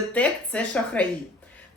ТЕК це шахраї.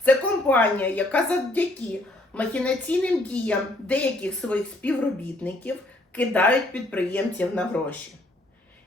Це компанія, яка завдяки махінаційним діям деяких своїх співробітників кидають підприємців на гроші.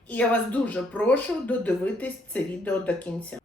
І я вас дуже прошу додивитись це відео до кінця.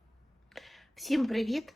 Всім привіт!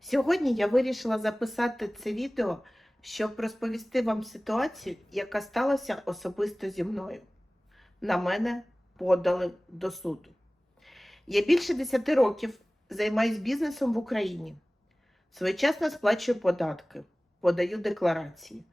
Сьогодні я вирішила записати це відео, щоб розповісти вам ситуацію, яка сталася особисто зі мною. На мене подали до суду. Я більше 10 років займаюсь бізнесом в Україні. Своєчасно сплачую податки, подаю декларації,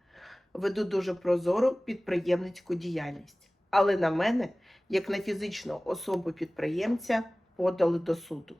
веду дуже прозору підприємницьку діяльність. Але на мене, як на фізичну особу підприємця, подали до суду.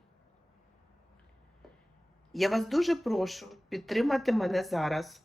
Я вас дуже прошу підтримати мене зараз.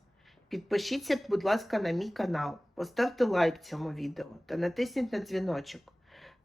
Підпишіться, будь ласка, на мій канал, поставте лайк цьому відео та натисніть на дзвіночок.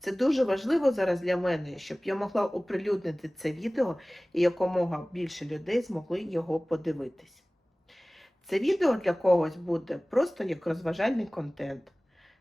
Це дуже важливо зараз для мене, щоб я могла оприлюднити це відео і якомога більше людей змогли його подивитись. Це відео для когось буде просто як розважальний контент,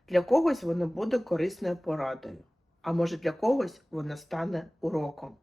для когось воно буде корисною порадою, а може для когось воно стане уроком.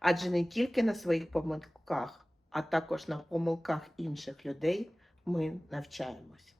Адже не тільки на своїх помилках, а також на помилках інших людей ми навчаємось.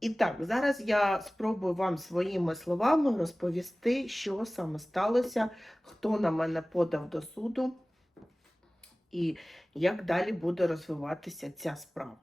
І так, зараз я спробую вам своїми словами розповісти, що саме сталося, хто на мене подав до суду і як далі буде розвиватися ця справа.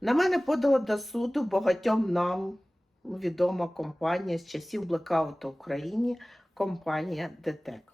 На мене подала до суду багатьом нам відома компанія з часів блекауту в Україні, компанія ДТЕК.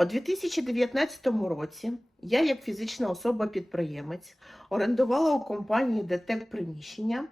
У 2019 році я, як фізична особа-підприємець, орендувала у компанії ДТЕК приміщення,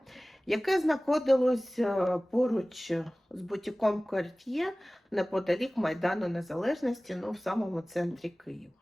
яке знаходилось е, поруч з бутіком Карт'є неподалік Майдану Незалежності, ну в самому центрі Києва.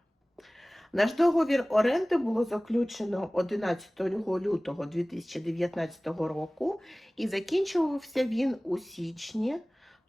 Наш договір оренди було заключено 11 лютого 2019 року і закінчувався він у січні,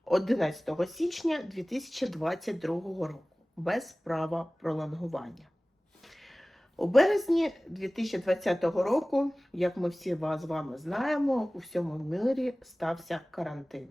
11 січня 2022 року без права пролонгування. У березні 2020 року, як ми всі з вами знаємо, у всьому мирі стався карантин.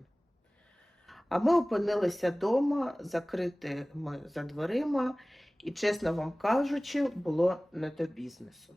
А ми опинилися вдома, закритими за дверима, і, чесно вам кажучи, було не до бізнесу.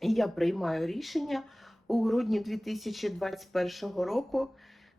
І я приймаю рішення у грудні 2021 року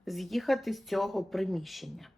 з'їхати з цього приміщення.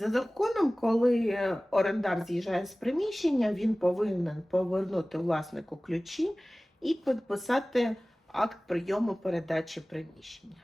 За законом, коли орендар з'їжджає з приміщення, він повинен повернути власнику ключі і підписати акт прийому передачі приміщення.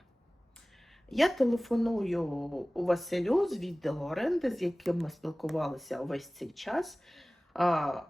Я телефоную у Василю з відділу оренди, з яким ми спілкувалися увесь цей час.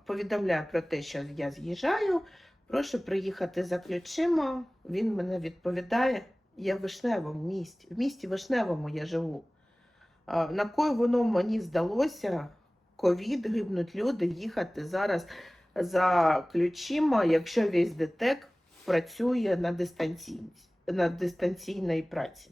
Повідомляю про те, що я з'їжджаю. Прошу приїхати за ключима. Він мене відповідає: я в Вишневому місті. В місті Вишневому я живу. На кой воно мені здалося, ковід, гибнуть люди, їхати зараз за ключима, якщо весь ДТЕК працює на дистанційній, на дистанційній праці.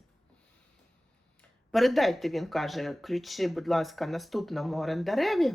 Передайте, він каже, ключі, будь ласка, наступному орендареві,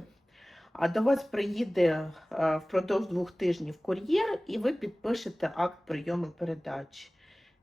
а до вас приїде впродовж двох тижнів кур'єр, і ви підпишете акт прийому передачі.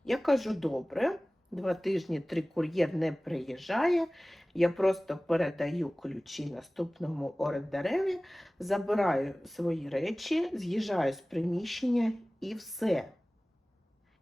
Я кажу, добре, два тижні три кур'єр не приїжджає. Я просто передаю ключі наступному орендареві, забираю свої речі, з'їжджаю з приміщення і все.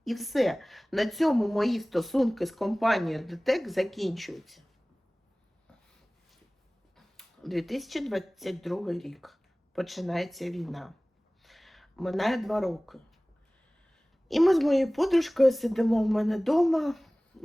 І все. На цьому мої стосунки з компанією ДТЕК закінчуються. 2022 рік. Починається війна. Минає два роки. І ми з моєю подружкою сидимо в мене вдома.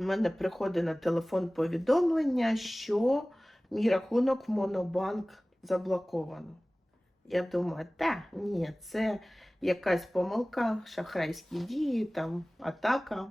У мене приходить на телефон повідомлення, що мій рахунок в Монобанк заблоковано. Я думаю, та ні, це якась помилка, шахрайські дії, там атака.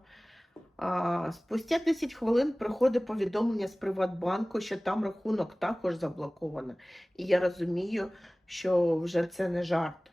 А, спустя 10 хвилин приходить повідомлення з Приватбанку, що там рахунок також заблоковано. І я розумію, що вже це не жарт.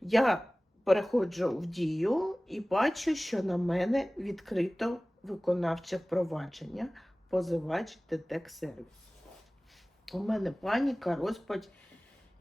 Я переходжу в дію і бачу, що на мене відкрито виконавче впровадження, позивач ДТЕК сервіс. У мене паніка, розпач.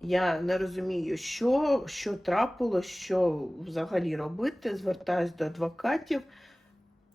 Я не розумію, що, що трапило, що взагалі робити. Звертаюсь до адвокатів,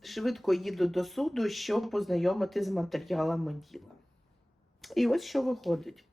швидко їду до суду, щоб познайомити з матеріалами діла. І ось що виходить.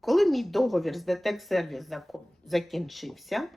коли мій договір з ДТЕК сервіс закінчився,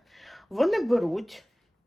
вони беруть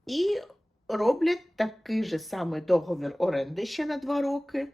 і роблять такий же самий договір оренди ще на два роки,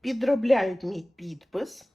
підробляють мій підпис.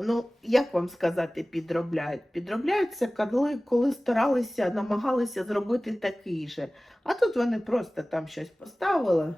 Ну, як вам сказати, підробляють? Підробляють це, коли, коли старалися, намагалися зробити такий же. А тут вони просто там щось поставили,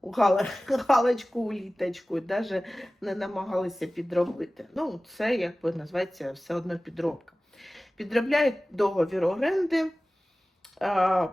у галочку у літочку, і навіть не намагалися підробити. Ну, це, як би називається, все одно підробка. Підробляють договір оренди,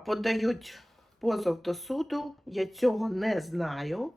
подають позов до суду, я цього не знаю.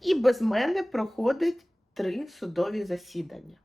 І без мене проходить три судові засідання.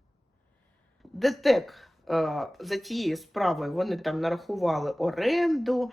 ДТЕК е, за тією справою вони там нарахували оренду,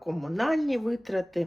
комунальні витрати.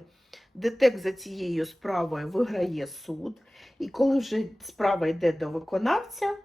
ДТЕК за цією справою виграє суд, і коли вже справа йде до виконавця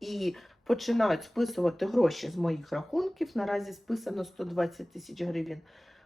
і починають списувати гроші з моїх рахунків, наразі списано 120 тисяч гривень,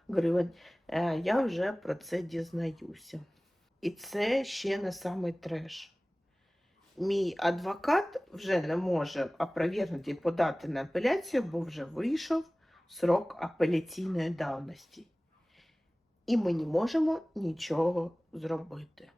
гривень, е, я вже про це дізнаюся. І це ще не самий треш. Мій адвокат вже не може опровергнути і подати на апеляцію, бо вже вийшов срок апеляційної давності. І ми не можемо нічого зробити.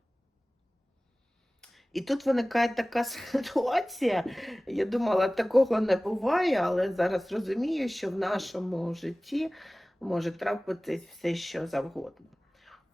І тут виникає така ситуація. Я думала, такого не буває, але зараз розумію, що в нашому житті може трапитись все, що завгодно.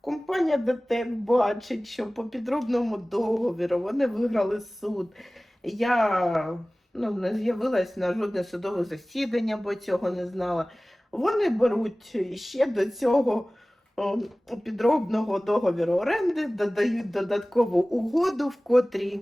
Компанія ДТЕК бачить, що по підробному договіру вони виграли суд. Я ну, не з'явилась на жодне судове засідання, бо цього не знала. Вони беруть ще до цього о, підробного договіру оренди, додають додаткову угоду, в котрій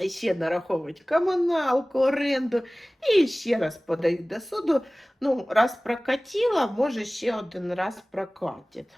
ще нараховують комуналку, оренду і ще раз подають до суду. Ну, раз прокатила, може ще один раз прокатить.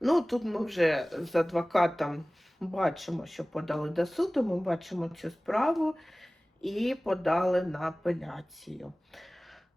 Ну, тут ми вже з адвокатом бачимо, що подали до суду, ми бачимо цю справу і подали на апеляцію.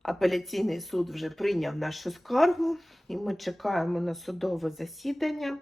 Апеляційний суд вже прийняв нашу скаргу, і ми чекаємо на судове засідання.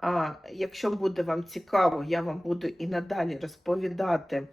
А, якщо буде вам цікаво, я вам буду і надалі розповідати,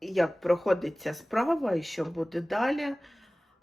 як проходить ця справа і що буде далі.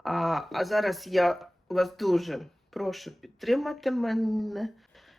А, а зараз я вас дуже прошу підтримати мене.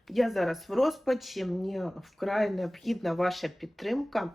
Я зараз в розпачі, мені вкрай необхідна ваша підтримка.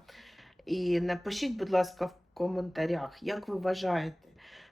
І напишіть, будь ласка, в коментарях, як ви вважаєте,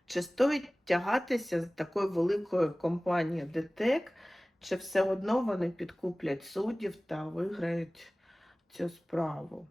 чи стоїть тягатися з такою великою компанією ДТЕК, чи все одно вони підкуплять суддів та виграють цю справу.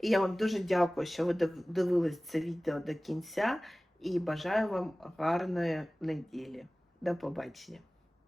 І я вам дуже дякую, що ви див- дивились це відео до кінця і бажаю вам гарної неділі. До побачення.